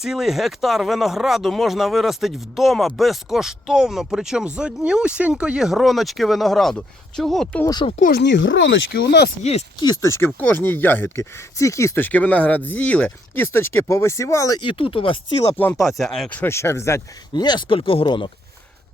Цілий гектар винограду можна виростити вдома безкоштовно, причому з однюсінької гроночки винограду. Чого? Того, що в кожній гроночці у нас є кісточки в кожній ягідці. Ці кісточки виноград з'їли, кісточки повисівали, і тут у вас ціла плантація. А якщо ще взяти несколько гронок.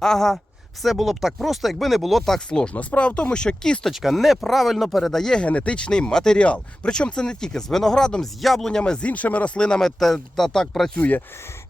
Ага, все було б так просто, якби не було так сложно. Справа в тому, що кісточка неправильно передає генетичний матеріал. Причому це не тільки з виноградом, з яблунями, з іншими рослинами та, та так працює.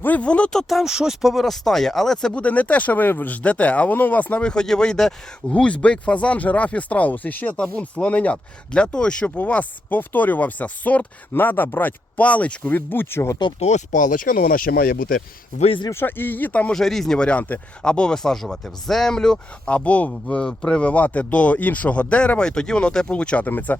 Ви, воно то там щось повиростає, але це буде не те, що ви ждете, а воно у вас на виході вийде гусь, бик, фазан, жираф і страус, і ще табун слоненят. Для того, щоб у вас повторювався сорт, треба брати паличку від будь-чого. Тобто ось паличка, ну вона ще має бути визрівша, і її там уже різні варіанти. Або висаджувати в землю, або е, прививати до іншого дерева, і тоді воно те получатиметься.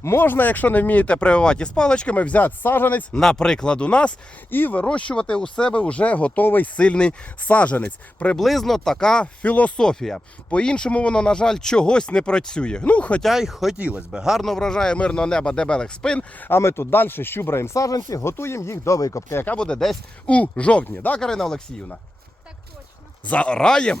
Можна, якщо не вмієте прививати із паличками, взяти саджанець, наприклад, у нас, і вирощувати у себе вже готовий сильний саженець. Приблизно така філософія. По-іншому воно, на жаль, чогось не працює. Ну, хоча й хотілося би. Гарно вражає мирного неба дебелих спин, а ми тут далі щубраємо саженці, готуємо їх до викопки, яка буде десь у жовтні. Да, Карина Олексіївна? Так точно. Зараєм!